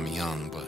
I'm young, but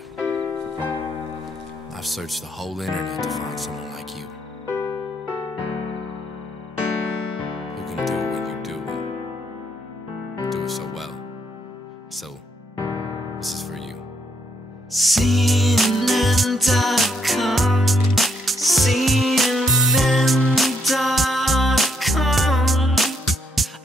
I've searched the whole internet to find someone like you.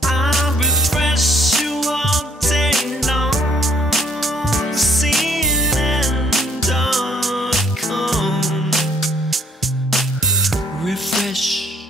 I refresh you all day long. Refresh.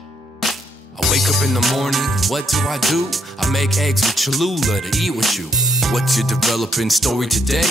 I wake up in the morning, what do I do? I make eggs with Cholula to eat with you. What's your developing story today?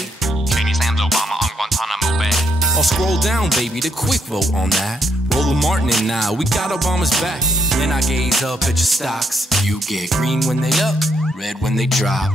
I'll scroll down, baby, the quick vote on that. Roland Martin and I, we got Obama's back. Then I gaze up at your stocks. You get green when they up, red when they drop.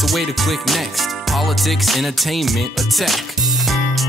So way to click next. Politics, entertainment, a tech.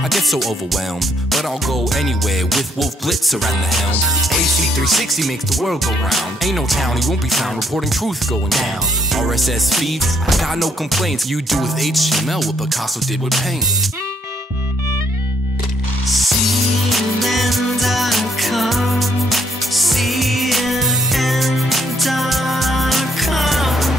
I get so overwhelmed, but I'll go anywhere with Wolf Blitzer at the helm. AC 360 makes the world go round. Ain't no town he won't be found reporting truth going down. RSS feeds, I got no complaints. You do with HTML what Picasso did with paint.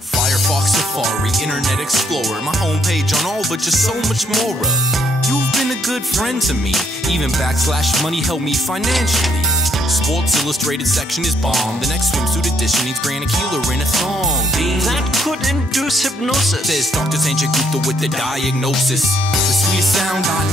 Firefox, Safari, Internet Explorer, my homepage on all, but just so much more. of. You've been a good friend to me, even backslash money helped me financially. Sports Illustrated section is bomb. The next swimsuit edition needs Brianna Keiler in a thong. Ding. That could induce hypnosis. Says Dr. Sanjay Gupta with the diagnosis. The sweetest sound I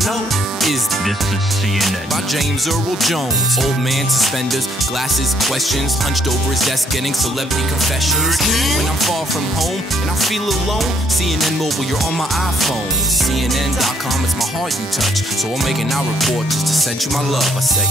James Earl Jones. Old man suspenders, glasses, questions, hunched over his desk getting celebrity confessions. When I'm far from home and I feel alone, CNN Mobile, you're on my iPhone. CNN.com, it's my heart you touch. So I'm making iReport just to send you my love. I say,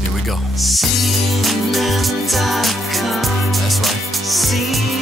here we go. CNN.com. That's right. CNN.com.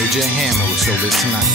AJ Hammer will show this tonight.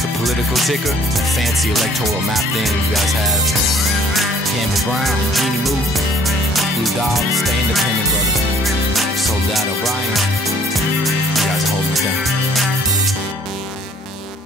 The political ticker, that fancy electoral map thing you guys have. Campbell Brown, Jeanne Moos, Lou Dobbs, stay independent, brother. Soledad O'Brien. You guys are holding it down.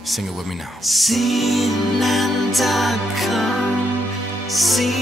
Sing it with me now. CNN.com. CNN.